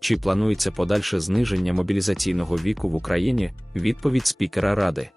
Чи планується подальше зниження мобілізаційного віку в Україні? Відповідь спікера Ради.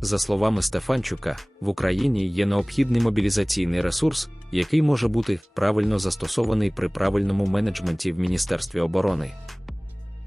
За словами Стефанчука, в Україні є необхідний мобілізаційний ресурс, який може бути правильно застосований при правильному менеджменті в Міністерстві оборони.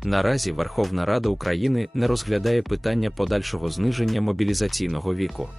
Наразі Верховна Рада України не розглядає питання подальшого зниження мобілізаційного віку.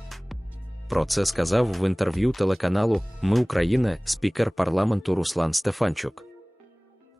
Про це сказав в інтерв'ю телеканалу Ми Україна спікер парламенту Руслан Стефанчук.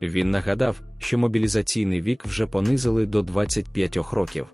Він нагадав, що мобілізаційний вік вже понизили до 25 років.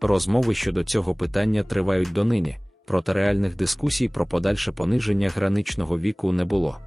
Розмови щодо цього питання тривають донині, проте реальних дискусій про подальше пониження граничного віку не було.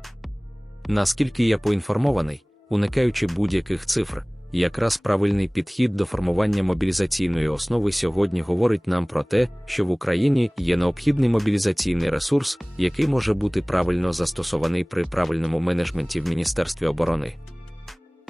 Наскільки я поінформований, уникаючи будь-яких цифр, якраз правильний підхід до формування мобілізаційної основи сьогодні говорить нам про те, що в Україні є необхідний мобілізаційний ресурс, який може бути правильно застосований при правильному менеджменті в Міністерстві оборони.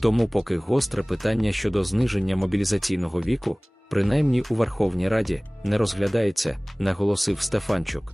Тому поки гостре питання щодо зниження мобілізаційного віку, принаймні у Верховній Раді, не розглядається, наголосив Стефанчук.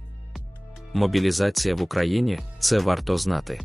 Мобілізація в Україні це варто знати.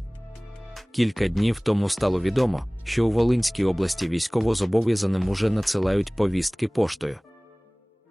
Кілька днів тому стало відомо, що у Волинській області військовозобов'язаним уже надсилають повістки поштою.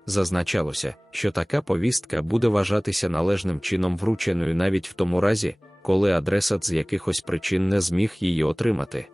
Зазначалося, що така повістка буде вважатися належним чином врученою навіть в тому разі, коли адресат з якихось причин не зміг її отримати.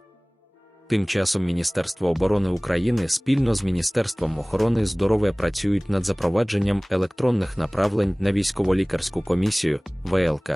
Тим часом Міністерство оборони України спільно з Міністерством охорони здоров'я працюють над запровадженням електронних направлень на військово-лікарську комісію ВЛК.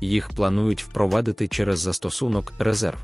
Їх планують впровадити через застосунок резерв.